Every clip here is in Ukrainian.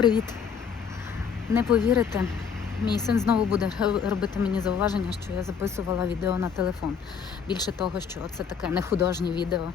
Привіт! Не повірите, мій син знову буде робити мені зауваження, що я записувала відео на телефон. Більше того, що це таке не художнє відео.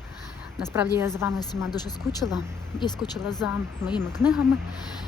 Насправді я з вами всіма дуже скучила і скучила за моїми книгами,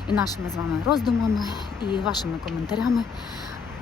і нашими з вами роздумами, і вашими коментарями.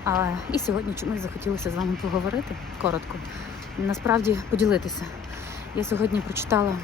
А, і сьогодні чомусь захотілося з вами поговорити коротко. Насправді поділитися. Я сьогодні прочитала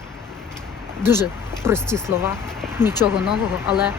дуже прості слова, нічого нового, але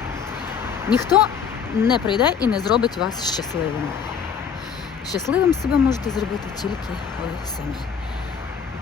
ніхто не прийде і не зробить вас щасливим. Щасливим себе можете зробити тільки ви самі.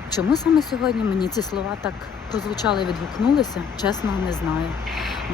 Чому саме сьогодні мені ці слова так прозвучали і відгукнулися, чесно, не знаю.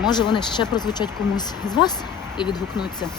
Може, вони ще прозвучать комусь з вас і відгукнуться.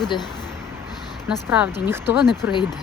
Люди, насправді ніхто не прийде.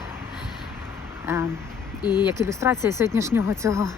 І як ілюстрація сьогоднішнього цього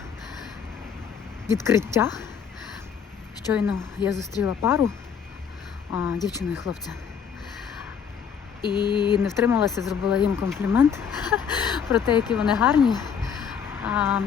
відкриття, щойно я зустріла пару дівчину і хлопця. І не втрималася, зробила їм комплімент про те, які вони гарні. А,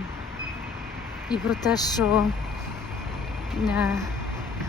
і про те, що е,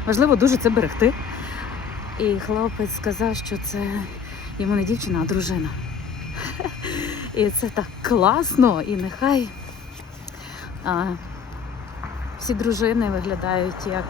важливо дуже це берегти. І хлопець сказав, що це йому не дівчина, а дружина. І це так класно, і нехай а, всі дружини виглядають як.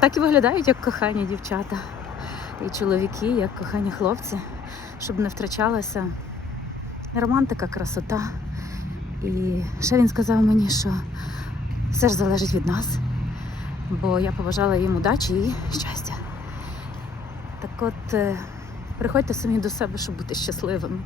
Так і виглядають як кохані дівчата. І чоловіки, як кохані хлопці, щоб не втрачалася романтика, красота. І ще він сказав мені, що все ж залежить від нас, бо я побажала їм удачі і щастя. Так от, е, приходьте самі до себе, щоб бути щасливими.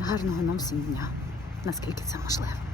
Гарного нам всім дня, наскільки це можливо.